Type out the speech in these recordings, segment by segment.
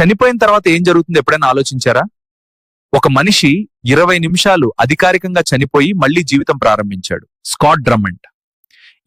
చనిపోయిన తర్వాత ఏం జరుగుతుంది ఎప్పుడైనా ఆలోచించారా? ఒక మనిషి ఇరవై నిమిషాలు అధికారికంగా చనిపోయి మళ్ళీ జీవితం ప్రారంభించాడు. స్కాట్ డ్రమండ్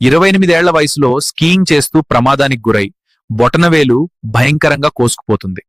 ఇరవై ఎనిమిదేళ్ళ వయసులో స్కీయింగ్ చేస్తూ ప్రమాదానికి గురై బొటనవేలు భయంకరంగా కోసుకుపోతుంది.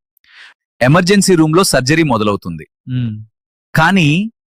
ఎమర్జెన్సీ రూమ్లో సర్జరీ మొదలవుతుంది. కానీ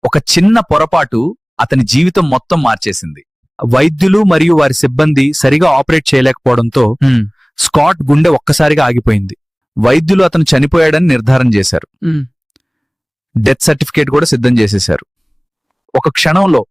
ఒక చిన్న పొరపాటు అతని జీవితం మొత్తం మార్చేసింది. వైద్యులు మరియు వారి సిబ్బంది సరిగా ఆపరేట్ చేయలేకపోవడంతో స్కాట్ గుండె ఒక్కసారిగా ఆగిపోయింది. వైద్యులు అతను చనిపోయాడని నిర్ధారణ చేశారు. డెత్ సర్టిఫికేట్ కూడా సిద్ధం చేసేశారు. ఒక క్షణంలో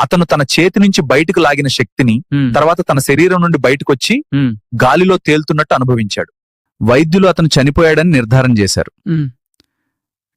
అతను తన చేతి నుంచి బయటకు లాగిన శక్తిని తర్వాత తన శరీరం నుండి బయటకొచ్చి గాలిలో తేలుతున్నట్టు అనుభవించాడు. వైద్యులు అతను చనిపోయాడని నిర్ధారణ చేశారు.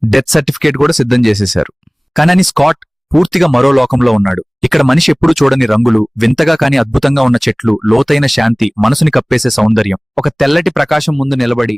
డెత్ సర్టిఫికేట్ కూడా సిద్ధం చేసేశారు. కానీ స్కాట్ పూర్తిగా మరో లోకంలో ఉన్నాడు. ఇక్కడ మనిషి ఎప్పుడూ చూడని రంగులు వింతగా కాని అద్భుతంగా ఉన్న చెట్లు లోతైన శాంతి మనసుని కప్పేసే సౌందర్యం. ఒక తెల్లటి ప్రకాశం ముందు నిలబడి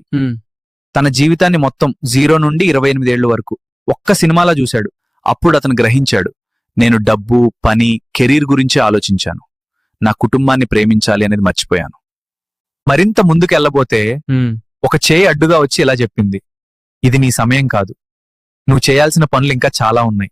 తన జీవితాన్ని మొత్తం జీరో నుండి ఇరవై ఎనిమిదేళ్ళ వరకు ఒక్క సినిమాలా చూశాడు. అప్పుడు అతను గ్రహించాడు నేను డబ్బు పని కెరీర్ గురించి ఆలోచించాను. నా కుటుంబాన్ని ప్రేమించాలి అనేది మర్చిపోయాను. మరింత ముందుకెళ్ళబోతే ఒక చేయి అడ్డుగా వచ్చి ఇలా చెప్పింది ఇది నీ సమయం కాదు. నువ్వు చేయాల్సిన పనులు ఇంకా చాలా ఉన్నాయి.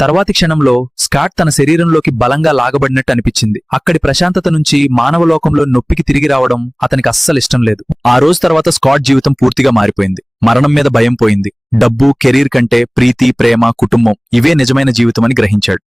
తర్వాతి క్షణంలో స్కాట్ తన శరీరంలోకి బలంగా లాగబడినట్టు అనిపించింది. అక్కడి ప్రశాంతత నుంచి మానవ లోకంలో నొప్పికి తిరిగి రావడం అతనికి అస్సలు ఇష్టం లేదు. ఆ రోజు తర్వాత స్కాట్ జీవితం పూర్తిగా మారిపోయింది. మరణం మీద భయం పోయింది. డబ్బు కెరీర్ కంటే ప్రీతి ప్రేమ కుటుంబం ఇవే నిజమైన జీవితమని గ్రహించాడు.